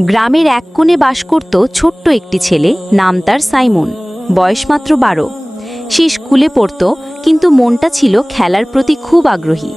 গ্রামের এক কোণে বাস করত ছোট্ট একটি ছেলে, নাম তার সাইমন, বয়স মাত্র বারো। সে স্কুলে পড়ত, কিন্তু মনটা ছিল খেলার প্রতি খুব আগ্রহী।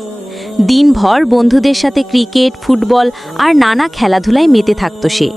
দিনভর বন্ধুদের সাথে ক্রিকেট, ফুটবল আর নানা খেলাধুলায় মেতে থাকত সে।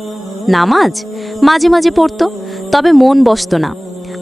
নামাজ? মাঝে মাঝে পড়ত, তবে মন বসত না।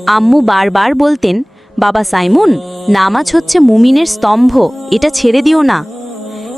আম্মু বারবার বলতেন, বাবা সাইমন, নামাজ হচ্ছে মুমিনের স্তম্ভ, এটা ছেড়ে দিও না।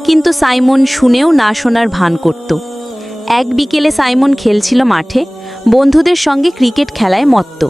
কিন্তু সাইমন শুনেও না শোনার ভান করত। এক বিকেলে সাইমন খেলছিল মাঠে, বন্ধুদের সঙ্গে ক্রিকেট খেলায় মত্ত।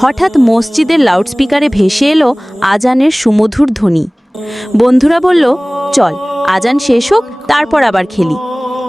হঠাৎ মসজিদের লাউডস্পিকারে ভেসে এলো আজানের সুমধুর ধ্বনি। বন্ধুরা বলল, চল, আজান শেষ হোক, তারপর আবার খেলি।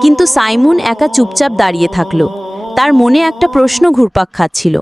কিন্তু সাইমন একা চুপচাপ দাঁড়িয়ে থাকল। তার মনে একটা প্রশ্ন ঘুরপাক খাচ্ছিল।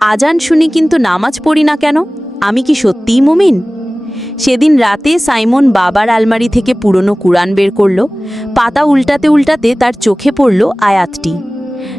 আজান শুনি কিন্তু নামাজ পড়ি না কেন? আমি কি সত্যিই মুমিন? সেদিন রাতে সাইমন বাবার আলমারি থেকে পুরনো কুরআন বের করল, পাতা উল্টাতে উল্টাতে তার চোখে পড়ল আয়াতটি।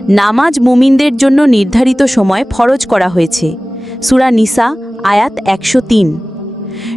নামাজ মুমিনদের জন্য নির্ধারিত সময় ফরজ করা হয়েছে। সুরা নিসা, আয়াত একশো তিন।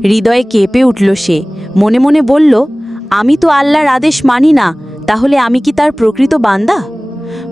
হৃদয়ে কেঁপে উঠল সে। মনে মনে বলল, আমি তো আল্লাহর আদেশ মানি না, তাহলে আমি কি তার প্রকৃত বান্দা?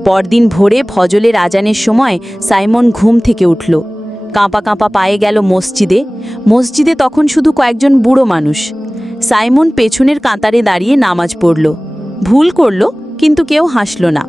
পরদিন ভোরে ফজলের আজানের সময় সাইমন ঘুম থেকে উঠল। কাঁপা কাঁপা পায়ে গেল মসজিদে। মসজিদে তখন শুধু কয়েকজন বুড়ো মানুষ। সাইমন পেছনের কাঁতারে দাঁড়িয়ে নামাজ পড়ল। ভুল করল, কিন্তু কেউ হাসল না।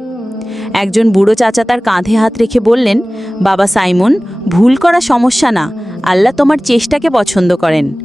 একজন বুড়ো চাচা তার কাঁধে হাত রেখে বললেন, বাবা সাইমন, ভুল করা সমস্যা না। আল্লাহ তোমার চেষ্টাকে পছন্দ করেন।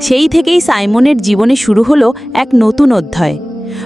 সেই থেকেই সাইমনের জীবনে শুরু হলো এক নতুন অধ্যায়।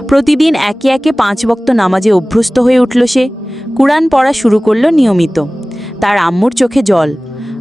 প্রতিদিন একে একে পাঁচ বক্ত নামাজে অভ্যস্ত হয়ে উঠল সে। কুরআন পড়া শুরু করল নিয়মিত। তার আম্মুর চোখে জল।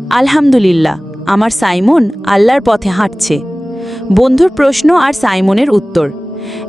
আলহামদুলিল্লাহ, আমার সাইমন আল্লাহর পথে হাঁটছে। বন্ধুর প্রশ্ন আর সাইমনের উত্তর।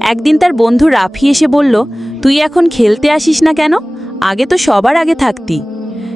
একদিন তার বন্ধু রাফি এসে বলল, তুই এখন খেলতে আসিস না কেন? আগে তো সবার আগে থাকতি।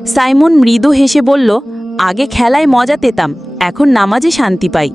সাইমন মৃদু হেসে বলল, আগে খেলায় মজা পেতাম, এখন নামাজে শান্তি পাই।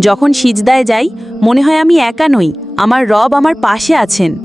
যখন সিজদায় যাই, মনে হয় আমি একা নই, আমার রব আমার পাশে আছেন।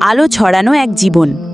আলো ছড়ানো এক জীবন।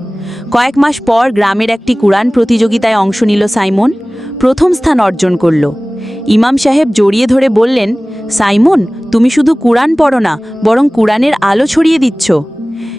কয়েক মাস পর গ্রামের একটি কুরআন প্রতিযোগিতায় অংশ নিল সাইমন। প্রথম স্থান অর্জন করল। ইমাম সাহেব জড়িয়ে ধরে বললেন, সাইমন, তুমি শুধু কুরআন পড়ো না, বরং কুরআনের আলো ছড়িয়ে দিচ্ছ।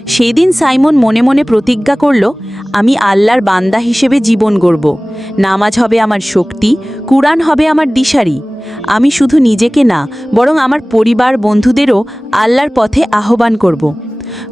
সেদিন সাইমন মনে মনে প্রতিজ্ঞা করল, আমি আল্লাহর বান্দা হিসেবে জীবন গড়ব। নামাজ হবে আমার শক্তি, কুরআন হবে আমার দিশারি। আমি শুধু নিজেকে না, বরং আমার পরিবার বন্ধুদেরও আল্লাহর পথে আহ্বান করব।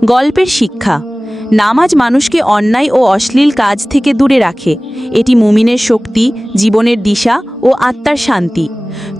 গল্পের শিক্ষা নামাজ মানুষকে অন্যায় ও অশ্লীল কাজ থেকে দূরে রাখে। এটি মুমিনের শক্তি, জীবনের দিশা ও আত্মার শান্তি।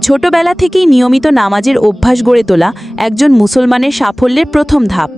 ছোটবেলা থেকেই নিয়মিত নামাজের অভ্যাস গড়ে তোলা একজন মুসলমানের সাফল্যের প্রথম ধাপ।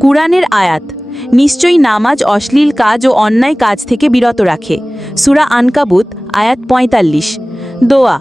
কুরআনের আয়াত, নিশ্চয়ই নামাজ অশ্লীল কাজ ও অন্যায় কাজ থেকে বিরত রাখে। সুরা আনকাবুত, আয়াত পঁয়তাল্লিশ। দোয়া,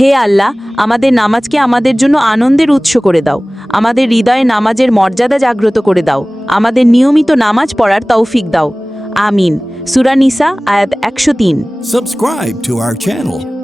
হে আল্লাহ আমাদের নামাজকে আমাদের জন্য আনন্দের উৎস করে দাও। আমাদের হৃদয়ে নামাজের মর্যাদা জাগ্রত করে দাও। আমাদের নিয়মিত নামাজ পড়ার তৌফিক দাও। আমিন। সুরানিসা আয়াত একশো তিন। Subscribe to our channel.